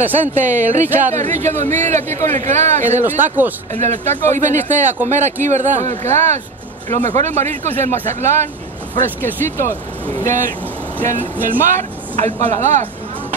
Presente, el Richard. Presente, Richard 2000 aquí con el Clash. El de los tacos. El de los tacos. Hoy veniste a comer aquí, ¿verdad? Con el Clash. Los mejores mariscos del Mazatlán, fresquecitos, del, del, del mar al paladar.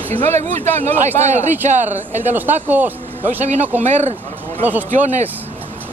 Si no le gusta, no lo Ahí está paga. el Richard, el de los tacos. que Hoy se vino a comer los ostiones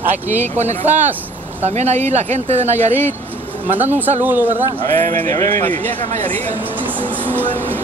aquí con el Clash. También ahí la gente de Nayarit mandando un saludo, ¿verdad? A ver, vení, a ver, vení. Vieja Nayarit.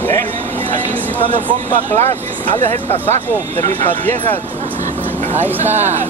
¿Eh? Aquí visitando el compa Clash, alias el tasajo de mis viejas. Ahí está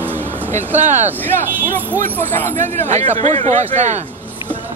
el Clash. Mira, puro pulpo está mira. Ahí está pulpo, ahí está.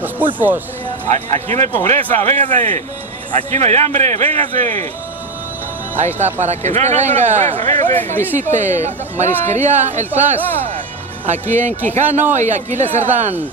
Los pulpos. Aquí no hay pobreza, véngase. Aquí no hay hambre, véngase. Ahí está, para que usted no, no, venga, visite Marisquería El Clash, aquí en Quijano y aquí Le Cerdán,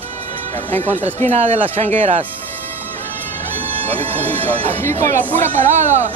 en contraesquina de las Changueras. Aquí con la pura parada.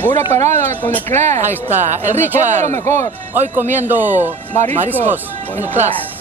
Pura parada con el Clash. Ahí está, el Lo mejor Richard, lo mejor. hoy comiendo Mariscos. mariscos en el Clash. Clash.